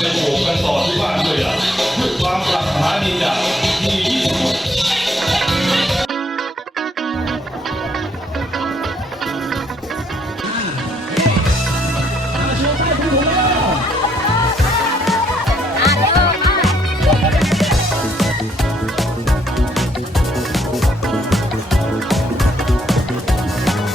ไปโผล่กั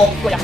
ไม่ลอยจากหน้าอกตัวอย่าง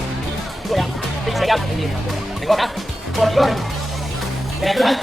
ตัวอย่างติ๊กใช้ยังดีครับเดี๋ยวก่อนนะเปิดอีกรอบหนึ่งแรงขึ้น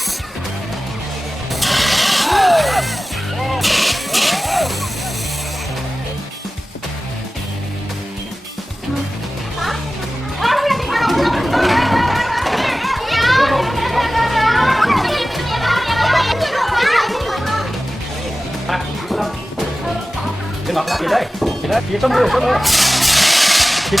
เดี๋ยวเลยเดี๋ยวต้องมือต้องมือผิด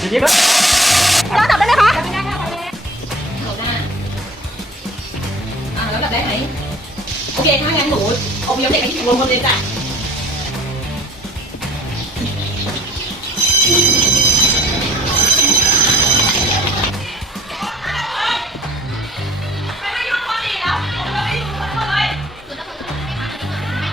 ผิดผิดนะ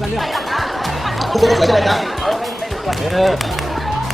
คุณครูสวยใช่ไหมครับเออ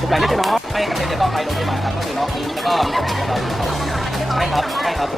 ถูกไหลเล็กน้อยไม่เกษตรจะต้องไปโรงพยาบาลครับก็คือน้องนี้แล้วก็ใช่ครับใช่ครับ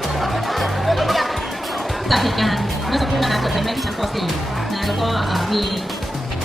จากเหตุการณ์เมื่อสักครู่นะคะเกิดไฟไหม้ที่ชั้นป .4 นะแล้วก็เอ่อมี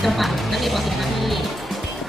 จังหวัดนักเรียนป .4 นะคะที่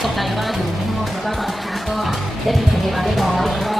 ตกใจว่าอยู่ในห้องแล้วก็ตอนนี้นะคะก็ได้มีพยาบาลเรียบร้อยแล้วก็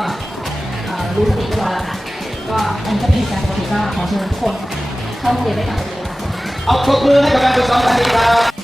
เอ่อรู้สติเรียบร้อยแล้วค่ะก็อันนี้ก็เป็นเหตุการณ์ปกติก็ขอเชิญทุกคนเข้าโรงเรียนได้ตามปกติค่ะ เอาปรบมือให้กับการฝึกซ้อมทันทีครับ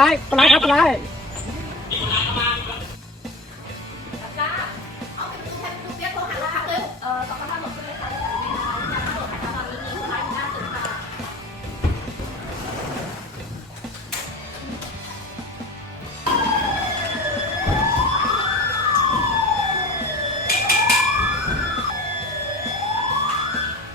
ร้ายคนร้ายครับคนร้าย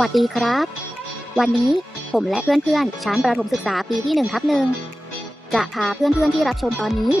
วัสดีครับ วันนี้ผมและเพื่อนๆชั้นประถมศึกษาปีที่1ทับหนึ่งจะพาเพื่อนๆที่รับชมตอนนี้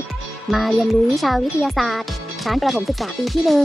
มาเรียนรู้วิชาวิทยาศาสตร์ชั้นประถมศึกษาปีที่หนึ่ง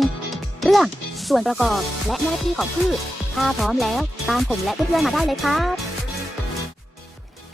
เรื่องส่วนประกอบและหน้าที่ของพืชถ้าพร้อมแล้วตามผมและเพื่อนๆมาได้เลยครับ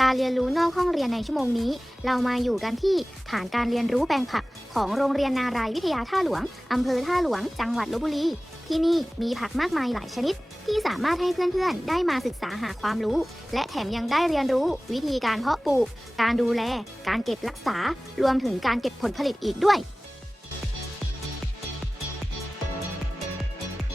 การเรียนรู้นอกห้องเรียนในชั่วโมงนี้ เรามาอยู่กันที่ฐานการเรียนรู้แปลงผักของโรงเรียนนารายวิทยาท่าหลวงอำเภอท่าหลวง จังหวัดลบบุรีที่นี่มีผักมากมายหลายชนิด ที่สามารถให้เพื่อนๆ ได้มาศึกษาหาความรู้ และแถมยังได้เรียนรู้ วิธีการเพาะปลูก การดูแล การเก็บรักษา รวมถึงการเก็บผลผลิตอีกด้วย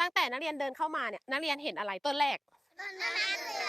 ตั้งแต่นักเรียนเดินเข้ามาเนี่ยนักเรียนเห็นอะไรต้นแรก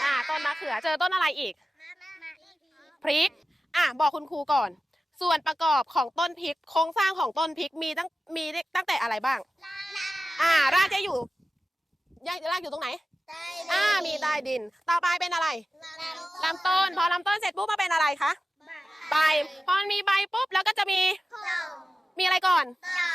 อ่าต้นมะเขือเจอต้นอะไรอีก พริก อะบอกคุณครูก่อน ส่วนประกอบของต้นพริก โครงสร้างของต้นพริกมีตั้งมีตั้งแต่อะไรบ้าง อ่ารากจะอยู่ยากรากอยู่ตรงไหนอ่า มีใต้ดิน ต่อไปเป็นอะไร ลำต้น พอลำต้นเสร็จปุ๊บมาเป็นอะไรคะ ใบ พอมันมีใบปุ๊บแล้วก็จะมี มีอะไรก่อน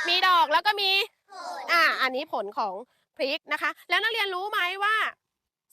มีดอกแล้วก็มี อ่า อันนี้ผลของพริกนะคะ แล้วนักเรียนรู้ไหมว่า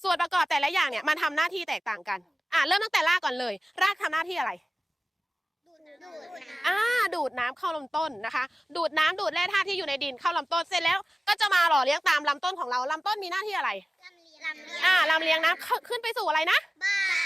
ส่วนประกอบแต่ละอย่างเนี่ยมันทำหน้าที่แตกต่างกัน อ่าเริ่มตั้งแต่รากก่อนเลย รากทำหน้าที่อะไร อ่าดูดน้ำเข้าลำต้นนะคะ ดูดน้ำดูดแร่ธาตุที่อยู่ในดินเข้าลำต้นเสร็จแล้วก็จะมาหล่อเลี้ยงตามลำต้นของเราลำต้นมีหน้าที่อะไรอ่าลำเลียงน้ำขึ้นขึ้นไปสู่อะไรนะ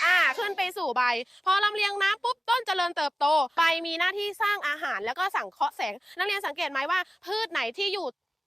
อ่าขึ้นไปสู่ใบ พอลำเลียงน้ำปุ๊บต้นเจริญเติบโตใบมีหน้าที่สร้างอาหารแล้วก็สังเคราะห์แสง นักเรียนสังเกตไหมว่า พืชไหนที่อยู่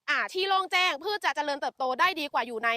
อ่าที่โล่งแจ้ง พืชจะเจริญเติบโตได้ดีกว่าอยู่ใน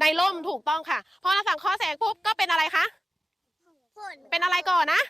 ในร่มถูกต้องค่ะ พอเราสังเคราะห์แสงปุ๊บก็เป็นอะไรคะ เป็นอะไรก่อนนะ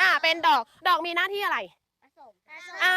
อ่า เป็นดอก ดอกมีหน้าที่อะไรอ่า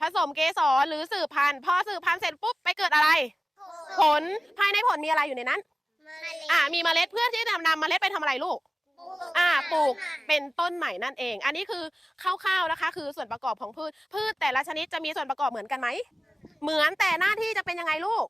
ผสมเกสรหรือสืบพันธุ์ พอสืบพันธุ์เสร็จปุ๊บไปเกิดอะไร ผล ภายในผลมีอะไรอยู่ในนั้นอ่า มีเมล็ดเพื่อที่จะนำเมล็ดไปทำอะไรลูก อ่า ปลูก เป็นต้นใหม่นั่นเอง อันนี้คือคร่าวๆนะคะ คือส่วนประกอบของพืช พืชแต่ละชนิดจะมีส่วนประกอบเหมือนกันไหม เหมือนแต่หน้าที่จะเป็นยังไงลูก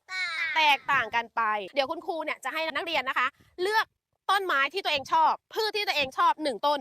แตกต่างกันไป เดี๋ยวคุณครูเนี่ยจะให้นักเรียนนะคะ เลือก ต้นไม้ที่ตัวเองชอบ พืชที่ตัวเองชอบหนึ่งต้น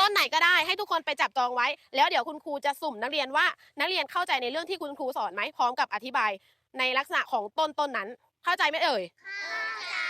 ต้นไหนก็ได้ให้ทุกคนไปจับจองไว้ แล้วเดี๋ยวคุณครูจะสุ่มนักเรียนว่า นักเรียนเข้าใจในเรื่องที่คุณครูสอนไหมพร้อมกับอธิบาย ในลักษณะของต้นต้นนั้น เข้าใจไหมเอ่ย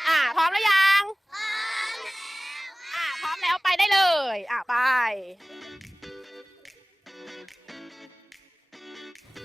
อ่า พร้อมแล้วยังอ่าพร้อมแล้วไปได้เลย อ่าไป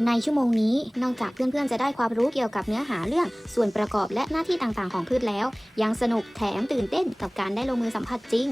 ในชั่วโมงนี้นอกจากเพื่อนๆจะได้ความรู้เกี่ยวกับเนื้อหาเรื่องส่วนประกอบและหน้าที่ต่างๆของพืชแล้ว ยังสนุกแถมตื่นเต้นกับการได้ลงมือสัมผัสจริง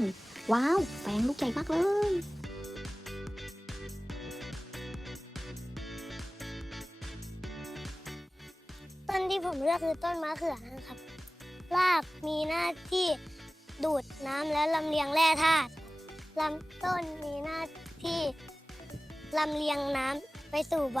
ว้าวแปลงลูกใหญ่มากเลยต้นที่ผมเลือกคือต้นมะเขือนะครับรากมีหน้าที่ดูดน้ำและลำเลียงแร่ธาตุลำต้นมีหน้าที่ลำเลียงน้ำไปสู่ใบ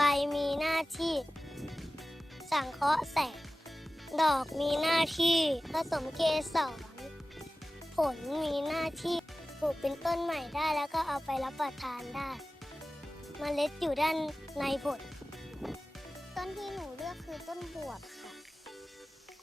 ใบมีหน้าที่ สังเคราะห์แสง ดอกมีหน้าที่ผสมเกสรผลมีหน้าที่ปลูกเป็นต้นใหม่ได้แล้วก็เอาไปรับประทานได้เมล็ดอยู่ด้านในผล ต้นที่หนูเลือกคือต้นบวบค่ะ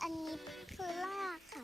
อันนี้คือรากค่ะ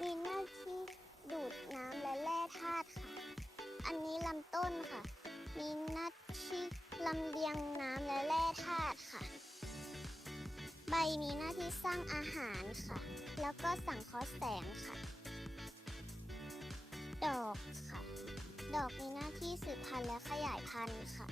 มีหน้าที่ดูดน้ำและแร่ธาตุค่ะ อันนี้ลำต้นค่ะ มีหน้าที่ลำเลียงน้ำและแร่ธาตุค่ะ ใบมีหน้าที่สร้างอาหารค่ะ แล้วก็สังเคราะห์แสงค่ะ ดอกค่ะ ดอกมีหน้าที่สืบพันธุ์และขยายพันธุ์ค่ะ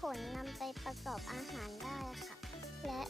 ผลนำไปประกอบอาหารได้ค่ะ และ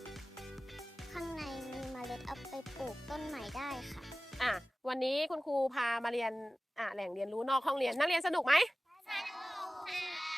ข้างในมีเมล็ดเอาไปปลูกต้นใหม่ได้ค่ะ อะ วันนี้คุณครูพามาเรียนอะแหล่งเรียนรู้นอกห้องเรียน นักเรียนสนุกไหม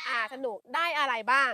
อ่าสนุกได้อะไรบ้าง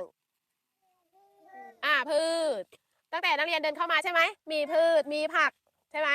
อ่าพืช ตั้งแต่นักเรียนเดินเข้ามาใช่ไหม มีพืชมีผักใช่ไหม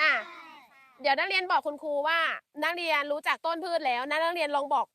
อะเดี๋ยวนักเรียนบอกคุณครูว่า นักเรียนรู้จักต้นพืชแล้วนักเรียนลองบอก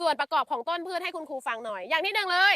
ส่วนประกอบของต้นพืชให้คุณครูฟังหน่อย อย่างที่หนึ่งเลย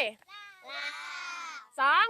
สอง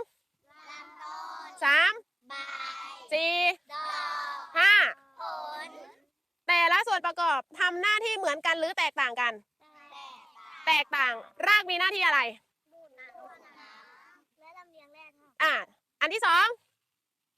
สามสี่ห้าแต่ละส่วนประกอบทำหน้าที่เหมือนกันหรือแตกต่างกัน แตกต่าง รากมีหน้าที่อะไรและลำเลียงแร่ธาตุอะอันที่สอง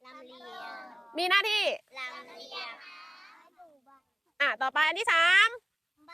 ลำเลียงมีหน้าที่ ลำเลียงอะต่อไปอันที่สามใบ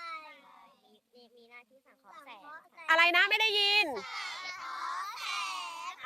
มีมีหน้าที่สังเคราะห์แสงอะไรนะไม่ได้ยิน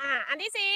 อะอันที่สี่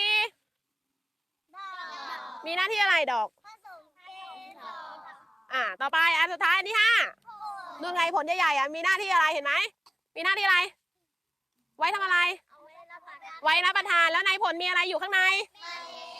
มีหน้าที่อะไรดอก ผสมเกสรอะต่อไปอันสุดท้ายอันที่ห้านู่นไงผลใหญ่ๆอะมีหน้าที่อะไรเห็นไหม มีหน้าที่อะไร ไว้ทำอะไรเอาไว้รับประทานไว้รับประทานแล้วในผลมีอะไรอยู่ข้างใน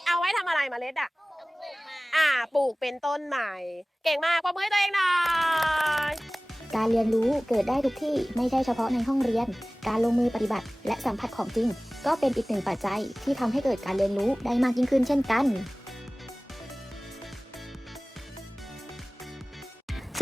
เอาไว้ทำอะไรเมล็ดอะต้องปลูกมาอ่า ปลูกเป็นต้นใหม่ เก่งมากประมือให้ตัวเองหน่อยการเรียนรู้เกิดได้ทุกที่ไม่ใช่เฉพาะในห้องเรียน การลงมือปฏิบัติ และสัมผัสของจริง ก็เป็นอีกหนึ่งปัจจัยที่ทำให้เกิดการเรียนรู้ได้มากยิ่งขึ้นเช่นกัน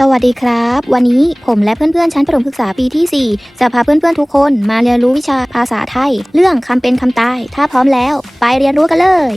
สวัสดีครับ วันนี้ผมและเพื่อนๆ ชั้นประถมศึกษาปีที่ 4 จะพาเพื่อนๆ ทุกคนมาเรียนรู้วิชาภาษาไทย เรื่องคำเป็นคำตาย ถ้าพร้อมแล้ว ไปเรียนรู้กันเลย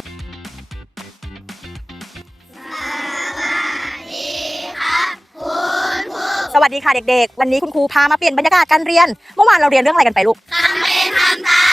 สวัสดีค่ะเด็กๆ วันนี้คุณครูพามาเปลี่ยนบรรยากาศการเรียน เมื่อวานเราเรียนเรื่องอะไรกันไปลูก คำเป็นคำตาย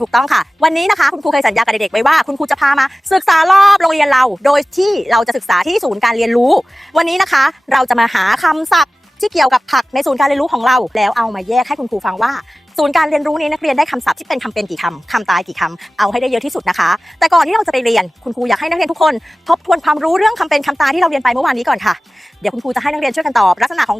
ถูกต้องค่ะ วันนี้นะคะคุณครูเคยสัญญากับเด็กๆไว้ว่าคุณครูจะพามา ศึกษารอบโรงเรียนเรา โดยที่เราจะศึกษาที่ศูนย์การเรียนรู้ วันนี้นะคะ เราจะมาหาคำศัพท์ที่เกี่ยวกับผักในศูนย์การเรียนรู้ของเรา แล้วเอามาแยกให้คุณครูฟังว่า ศูนย์การเรียนรู้นี้นักเรียนได้คำศัพท์ที่เป็นคำเป็นกี่คำคำตายกี่คำเอาให้ได้เยอะที่สุดนะคะ แต่ก่อนที่เราจะไปเรียนคุณครูอยากให้นักเรียนทุกคน ทบทวนความรู้เรื่องคำเป็นคำตายที่เราเรียนไปเมื่อวานนี้ก่อนค่ะเดี๋ยวคุณครูจะให้นักเรียนช่วยกันตอบลักษณะของ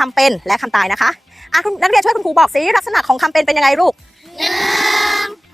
คำเป็นและคำตายนะคะอะคุณนักเรียนช่วยคุณครูบอกสิลักษณะของคำเป็นเป็นยังไงลูก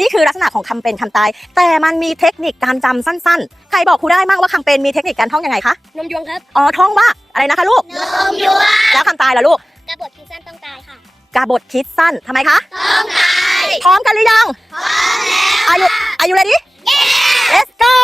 นี่คือลักษณะของคำเป็นคำตาย แต่มันมีเทคนิคการจำสั้นๆ ใครบอกครูได้มั่งว่าคำเป็นมีเทคนิคการท่องยังไงคะนมยวงครับอ๋อท่องว่าอะไรนะคะลูกนมยวงแล้วคำตายล่ะลูกกระบทคิดสั้นต้องตายค่ะกระบทคิดสั้นทำไมคะต้องตายพร้อมกันหรือยังพร้อมแล้วอายุอายุ ready let's go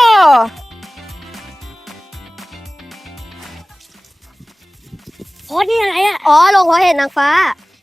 โพสนี่อะไรอะ อ๋อ ลงเพราะเห็ดนางฟ้า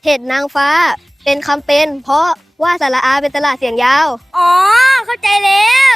เห็ดนางฟ้า เป็นคำเป็นเพราะ ว่าสระอาเป็นตลาดเสียงยาว อ๋อ เข้าใจแล้ว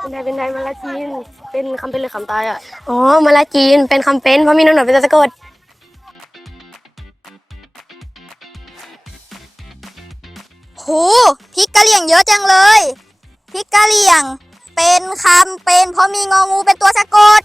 เป็นไดเป็นไดมาลาจีน เป็นคำเป็นหรือคำตายอะ อ๋อ มาลาจีน เป็นคำเป็น เพราะมีนมหนวดเป็นตัวสะกด โหพริกกะเหรี่ยงเยอะจังเลย พริกกะเหรี่ยง เป็นคำเป็นเพราะมีงองูเป็นตัวสะกด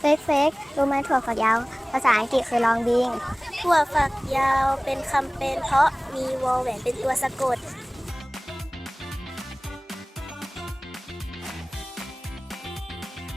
เฟกเฟกรู้ไหมถั่วฝักยาว ภาษาอังกฤษคือลองบิง ถั่วฝักยาวเป็นคำเป็นเพราะมีวอลแหวนเป็นตัวสะกด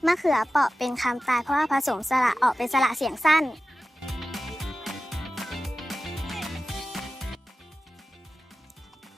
มะเขือเปราะเป็นคำตายเพราะว่าผสมสระออกเป็นสระเสียงสั้น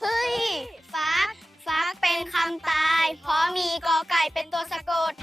เฮ้ย ฟัก ฟักเป็นคำตาย เพราะมีกอไก่เป็นตัวสะกด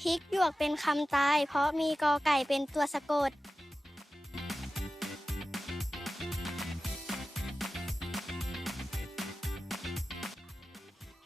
พริกหยวกเป็นคำตาย เพราะมีกอไก่เป็นตัวสะกด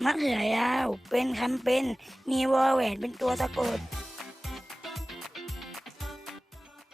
มะเขือยาว เป็นคำเป็น มีวอแหวนเป็นตัวสะกด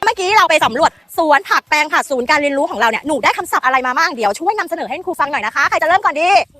เมื่อกี้เราไปสำรวจสวนผักแปลงผักศูนย์การเรียนรู้ของเราเนี่ย หนูได้คำศัพท์อะไรมาบ้าง เดี๋ยวช่วยนำเสนอให้คุณครูฟังหน่อยนะคะ ใครจะเริ่มก่อนดีค่ะ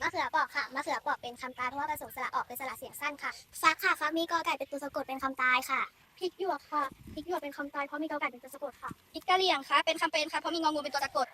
มะเขือเปราะค่ะมะเขือเปราะเป็นคำตายเพราะว่าผสมสระออกเป็นสระเสียงสั้นค่ะฟักค่ะฟักมีกอไก่เป็นตัวสะกดเป็นคำตายค่ะพริกหยวกค่ะพริกหยวกเป็นคำตายเพราะมีกอไก่เป็นตัวสะกดค่ะพริกกะเหรี่ยงค่ะเป็นคำเป็นค่ะเพราะมีงองูเป็นตัวสะกด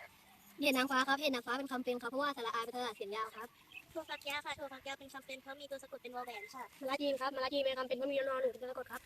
เห็ดนางฟ้าครับเห็ดนางฟ้าเป็นคำเป็นค่ะเพราะว่าสระอาเป็นสระเสียงยาวครับถั่วฝักยาวค่ะถั่วฝักยาวเป็นคำเป็นเพราะมีตัวสะกดเป็นวอแหวนค่ะมะละจีนครับมะละจีนเป็นคำเป็นเพราะมีนอนหนึ่งเป็นตัวสะกดครับ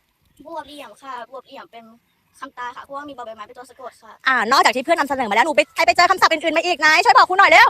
บวบเอี่ยมค่ะบวบเอี่ยมเป็นคำตายค่ะเพราะว่ามีบอใบไม้เป็นตัวสะกดค่ะอ่านอกจากที่เพื่อนนำเสนอมาแล้วหนูไปใครไปเจอคำศัพท์อื่นๆมาอีกไหนช่วยบอกครูหน่อยเร็ว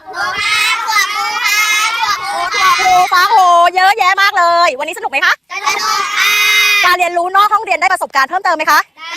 โอ้ตัวครูฟ้าโหเยอะแยะมากเลย วันนี้สนุกไหมคะการเรียนรู้นอกห้องเรียนได้ประสบการณ์เพิ่มเติมไหมคะได้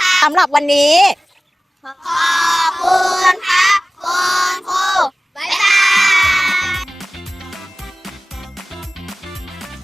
ค่ะสำหรับวันนี้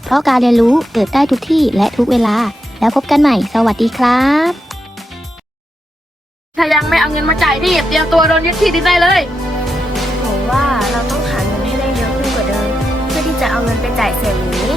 เพราะการเรียนรู้เกิดได้ทุกที่และทุกเวลา แล้วพบกันใหม่ สวัสดีครับ ถ้ายังไม่เอาเงินมาจ่ายหนี่เตรียมตัวโดนยึดที่ดินได้เลย จะเอาเงินไปจ่ายเสียหนี้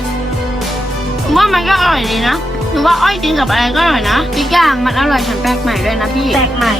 ผมว่ามันก็อร่อยดีนะหรือว่าอ้อยกินกับอะไรก็อร่อยนะอีกอย่างมันอร่อยแถมแปลกใหม่ด้วยนะพี่ แปลกใหม่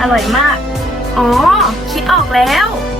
อร่อยมาก อ๋อ คิดออกแล้วอ